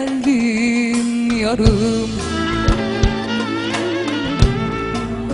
geldim yarım.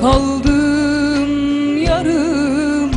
Kaldım yarım.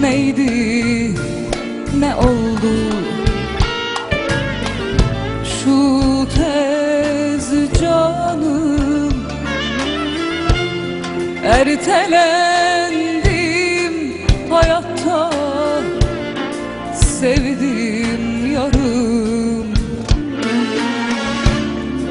Neydi ne oldu? Şu tez canım Ertelen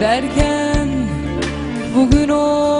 Derken bugün olmazsa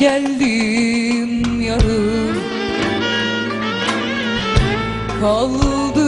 Geldim yarım Kaldım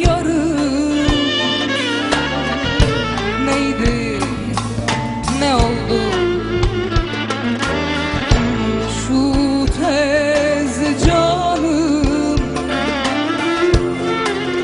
yarım Neydi? Ne oldu? Şu tez canım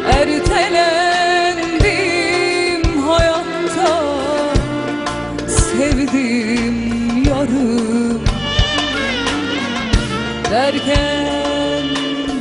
Ertelendim hayatta. Sevdim yarım Derken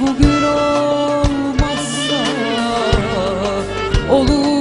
bugün olmazsa Olur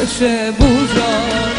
köşe bucak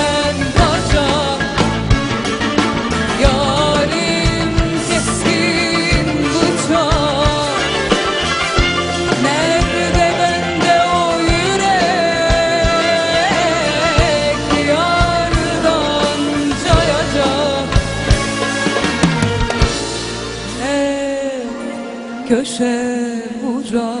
köşe bucak